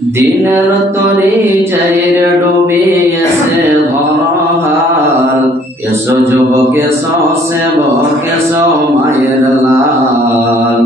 দিনের তরি চাইর ডুবে এসে ধরহাল এসো যুবক এসো সেবক এসো মায়ের লাল।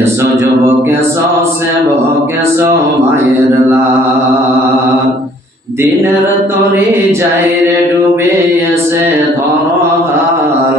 এসো যুবক এসো সেবক এসো মায়ের লাল। দিনের তরি চাইর ডুবে এসে ধরহাল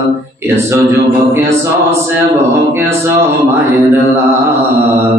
এসো যুবক এসো সেবক এসো মায়ের লাল।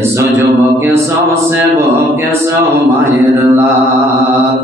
এসো যুবক এসো সেবক এসো মায়ের লাল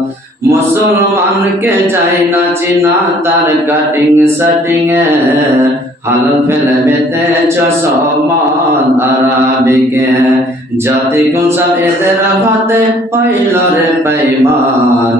মুসলমানকে চাই না চিনা, তার কাটিং সেটিং এ হাল ফেলে বেতেছ সমান আরাবিকে। জাতি কোন সব এদের হাতে হইল রে পাইমান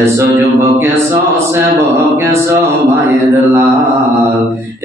এসো যুবক, এসো সেবক, এসো মায়ের লাল।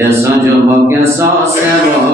এসো যুবক, এসো সেবক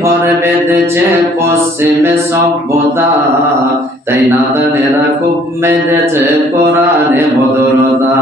ঘর বেঁধেছে, পশ্চিমে সভ্যতা। তাই নাদানেরা খুব মেধেছে কোরআনে ভদ্রতা।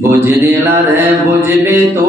বুঝলি না রে বুঝবি তো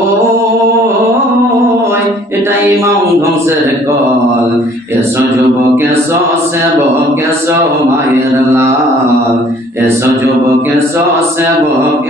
এটাই মাম ধ্বংসের কল এসো যুবক সেবক মায়ের লাল। এসো যুবক সেবক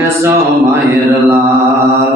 মায়ের লাল।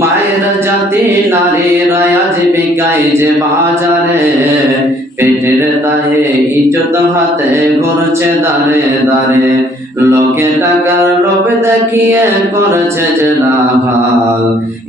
মায়ের জাতি নারীর আজ বিকাই যে বাজারে, পেটের দায়ে ইজ্জত হাতে ঘুরছে দারে দারে। লোকে টাকার লোভ দেখিয়ে করছে যে নাহাল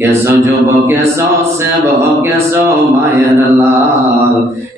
এসো যুবক এসো সেবক এসো মায়ের লাল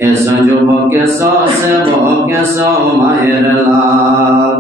এসো যুবক এসো সেবক এসো মায়ের লাল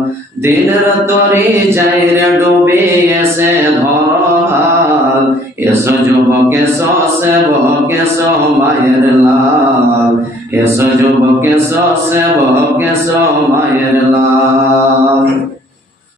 দিনের তরি যাইরে ডুবে এসে ধরহাল এসো যুবক এসো সেবক এসো মায়ের লাল এসো যুবক এসো সেবক এসো মায়ের লাল